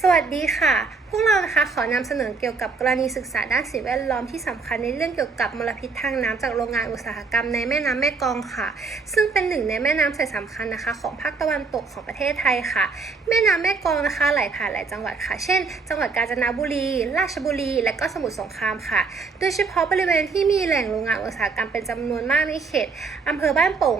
สวัสดีค่ะ พวกเรานะคะขอนำเสนอเกี่ยวกับกรณีศึกษาด้านสิ่งแวดล้อมที่สำคัญในเรื่องเกี่ยวกับมลพิษทางน้ำจากโรงงานอุตสาหกรรมในแม่น้ำแม่กองค่ะ ซึ่งเป็นหนึ่งในแม่น้ำสายสำคัญนะคะ ของภาคตะวันตกของประเทศไทยค่ะ แม่น้ำแม่กองนะคะไหลผ่านหลายจังหวัดค่ะ เช่น จังหวัดกาญจนบุรี ราชบุรี และก็สมุทรสงครามค่ะ โดยเฉพาะบริเวณที่มีแหล่งโรงงานอุตสาหกรรมเป็นจำนวนมากในเขตอำเภอบ้านโป่ง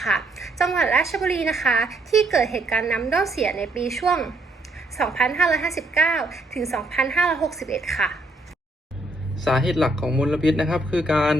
ค่ะ จังหวัดราชบุรีนะคะ ที่เกิดเหตุการณ์น้ำด้อเสียในปีช่วง 2559 ถึง 2561 ค่ะ สาเหตุหลักของมลพิษนะครับ คือการ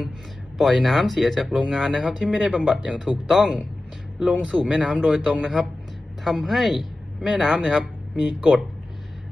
ปล่อยน้ำเสียจากโรงงานนะครับ ที่ไม่ได้บำบัดอย่างถูกต้อง ลงสู่แม่น้ำโดยตรงนะครับทำให้แม่น้ำนะครับ มีกรด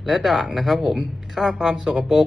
และด่างนะครับ ผมค่าความสกปรก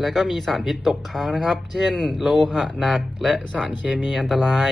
และก็มีสารพิษตกค้างนะครับ เช่น โลหะหนักและสารเคมีอันตราย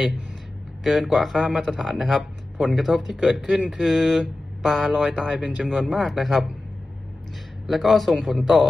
เกินกว่าค่ามาตรฐานนะครับ ผลกระทบที่เกิดขึ้นคือ ปลาลอยตายเป็นจำนวนมากนะครับ แล้วก็ส่งผลต่อ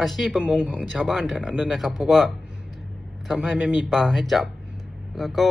อาชีพประมงของชาวบ้านแถวนั้นด้วยนะครับ เพราะว่าทำให้ไม่มีปลาให้จับ แล้วก็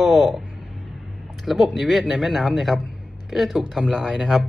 ระบบนิเวศในแม่น้ำเนี่ยครับ ก็จะถูกทำลายนะครับ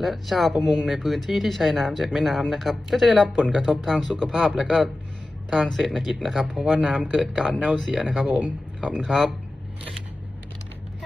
และชาวประมงในพื้นที่ที่ใช้น้ำจากแม่น้ำนะครับ ก็จะได้รับผลกระทบทางสุขภาพและก็ทางเศรษฐกิจนะครับ เพราะว่าน้ำเกิดการเน่าเสียนะครับผม ขอบคุณครับ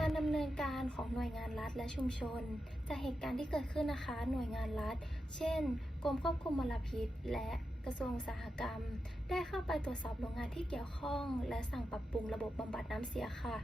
การดำเนินการของหน่วยงานรัฐและชุมชน จากเหตุการณ์ที่เกิดขึ้นนะคะ หน่วยงานรัฐ เช่น กรมควบคุมมลพิษ และกระทรวงอุตสาหกรรม ได้เข้าไปตรวจสอบโรงงานที่เกี่ยวข้อง และสั่งปรับปรุงระบบบำบัดน้ำเสียค่ะ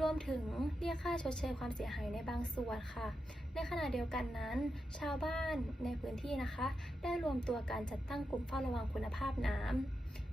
รวมถึงเรียกค่าชดเชยความเสียหายในบางส่วนค่ะ ในขณะเดียวกันนั้น ชาวบ้านในพื้นที่นะคะ ได้รวมตัวการจัดตั้งกลุ่มเฝ้าระวังคุณภาพน้ำ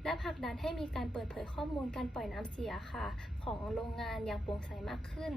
และผลักดันให้มีการเปิดเผยข้อมูลการปล่อยน้ำเสียค่ะ ของโรงงานอย่างโปร่งใสมากขึ้น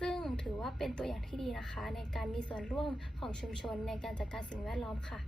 ซึ่งถือว่าเป็นตัวอย่างที่ดีนะคะ ในการมีส่วนร่วมของชุมชนในการจัดการสิ่งแวดล้อมค่ะ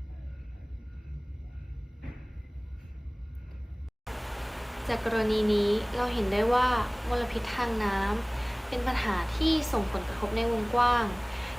จากกรณีนี้เราเห็นได้ว่ามลพิษทางน้ำเป็นปัญหาที่ส่งผลกระทบในวงกว้าง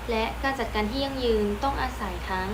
และการจัดการที่ยั่งยืนต้องอาศัยทั้ง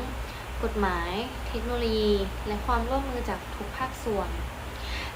กฎหมาย เทคโนโลยี และความร่วมมือจากทุกภาคส่วน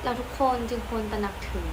เราทุกคนจึงควรตระหนักถึง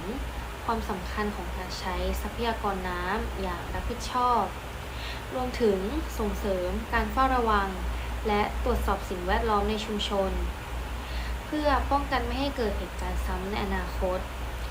ความสำคัญของการใช้ทรัพยากรน้ำอย่างรับผิดชอบ รวมถึงส่งเสริมการเฝ้าระวัง และตรวจสอบสิ่งแวดล้อมในชุมชน เพื่อป้องกันไม่ให้เกิดเหตุการณ์ซ้ำในอนาคต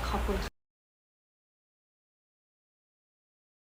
ขอบคุณค่ะ